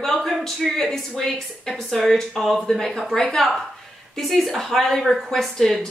welcome to this week's episode of The Makeup Breakup. This is a highly requested.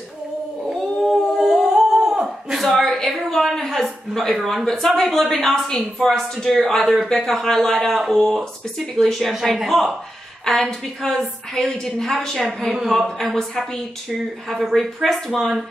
So, everyone has, not everyone, but some people have been asking for us to do either a Becca highlighter or specifically champagne, Champagne. pop. And because Hayley didn't have a champagne Mm. pop and was happy to have a repressed one,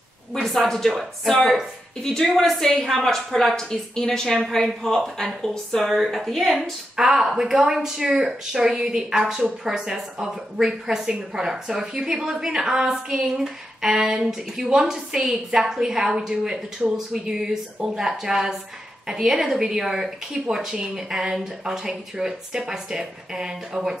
we decided to do it. So. If you do want to see how much product is in a champagne pop and also at the end, Ah, we're going to show you the actual process of repressing the product. So a few people have been asking, and if you want to see exactly how we do it, the tools we use, all that jazz, at the end of the video, keep watching and I'll take you through it step by step and I won't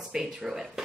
speed through it.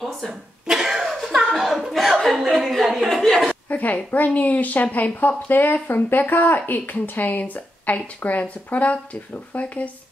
awesome. I'm leaving that in. Okay, brand new champagne pop there from Becca. It contains 8 grams of product, if it'll focus.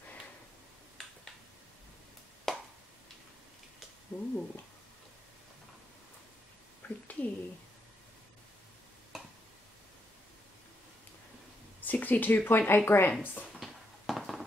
Ooh. Pretty. 62.8 grams.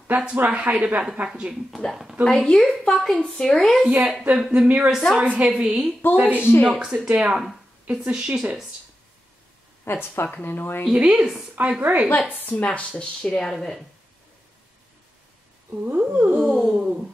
That's what I hate about the packaging. The- Are you fucking serious? Yeah, the, the mirror's so That's heavy that it knocks it down. It's the shittest. That's fucking annoying. It is. I agree. Let's smash the shit out of it. Ooh.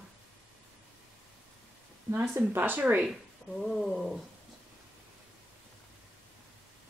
Nice and buttery. Oh.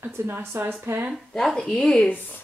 That's a nice sized pan. That is.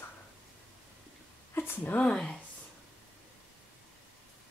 That's nice.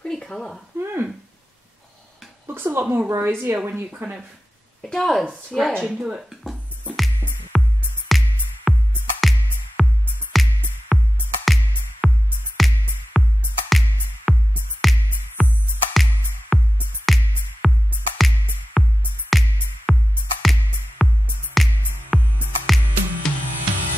Pretty colour. Hmm. Looks a lot more rosier when you kind of It does, scratch yeah. into it.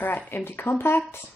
Alright, empty compact.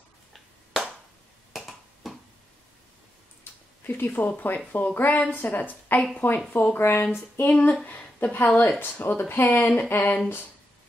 54.4 grams, so that's 8.4 grams in the palette or the pan, and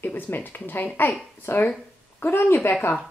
it was meant to contain 8. So, good on you, Becca.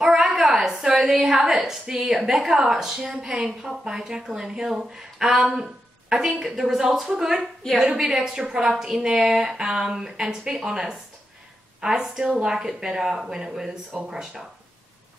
Alright, guys, so there you have it. The Becca Champagne Pop by Jaclyn Hill. Um, I think the results were good. Yeah. A little bit extra product in there, um, and to be honest, I still like it better when it was all crushed up.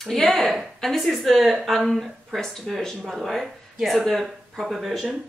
What Yeah. And this is the unpressed version, by the way. Yeah. So the proper version.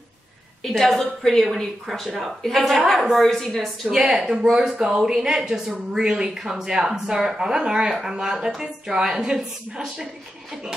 It The- does look prettier when you crush it up. It has It like that rosiness to it. Yeah, the rose gold in it just really comes out. Mm-hmm. So I don't know, I might let this dry and then smash it again.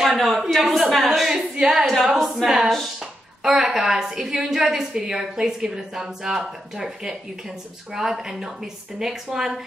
Why not? Double smash. loose, Yeah, Double double, smash. smash. Alright guys, if you enjoyed this video, please give it a thumbs up. Don't forget you can subscribe and not miss the next one.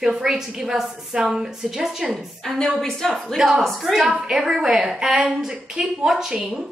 Feel free to give us some suggestions. And there will be stuff linked on Oh, the screen. stuff everywhere. And keep watching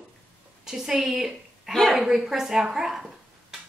to see how Yeah. we repress our crap.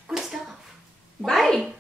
Good stuff. Bye.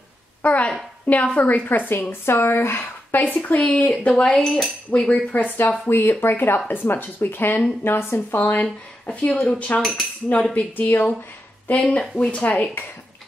All right, now for repressing. So basically the way we repress stuff, we break it up as much as we can, nice and fine, a few little chunks, not a big deal. Then we take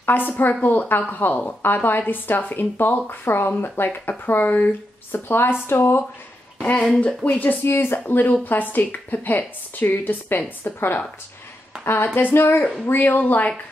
isopropyl alcohol. I buy this stuff in bulk from like a pro supply store and we just use little plastic pipettes to dispense the product. Uh, there's no real like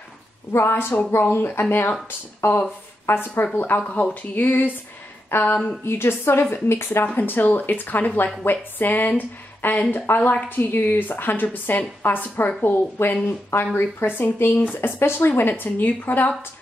right or wrong amount of isopropyl alcohol to use. Um, you just sort of mix it up until it's kind of like wet sand. And I like to use 100% isopropyl when I'm repressing things, especially when it's a new product,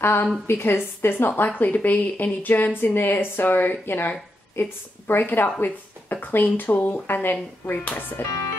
um, because there's not likely to be any germs in there. So, you know, it's break it up with a clean tool and then repress it.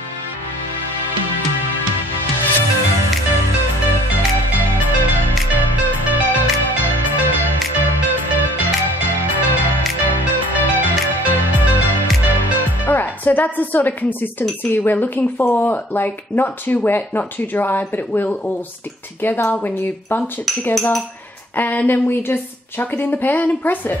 That's the sort of consistency we're looking for, like not too wet, not too dry, but it will all stick together when you bunch it together. And then we just chuck it in the pan and press it.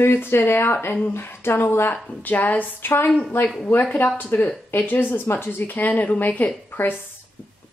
Smoothed it out and done all that jazz, try and like work it up to the edges as much as you can. It'll make it press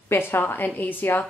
better and easier.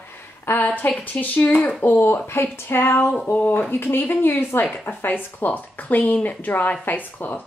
Uh, take a tissue or a paper towel or you can even use like a face cloth, clean, dry face cloth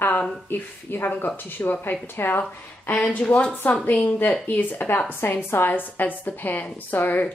um, if you haven't got tissue or paper towel. And you want something that is about the same size as the pan. So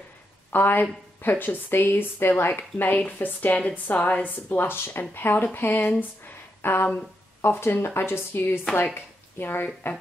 I purchased these. They're like made for standard size blush and powder pans. Um, often I just use like, you know, a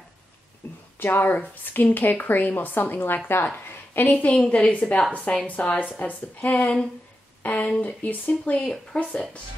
jar of skincare cream or something like that. Anything that is about the same size as the pan and you simply press it.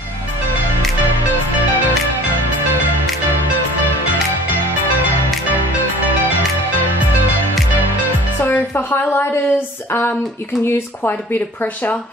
For highlighters, um, you can use quite a bit of pressure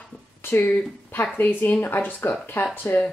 to pack these in. I just got Kat to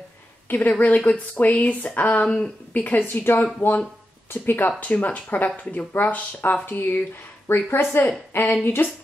give it a really good squeeze um, because you don't want to pick up too much product with your brush after you repress it and you just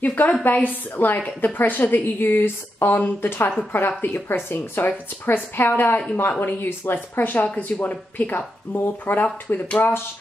you've got to base like the pressure that you use on the type of product that you're pressing so if it's pressed powder you might want to use less pressure because you want to pick up more product with a brush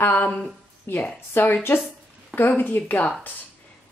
um, yeah so just go with your gut.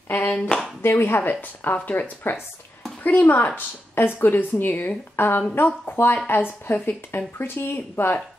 And there we have it after it's pressed. Pretty much as good as new. Um, not quite as perfect and pretty, but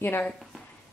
you know,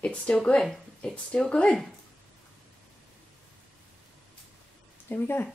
it's still good. It's still good. There we go.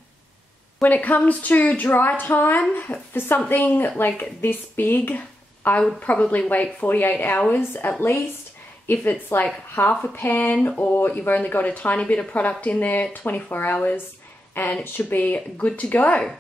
When it comes to dry time, for something like this big, I would probably wait 48 hours at least. If it's like half a pan or you've only got a tiny bit of product in there, 24 hours and it should be good to go.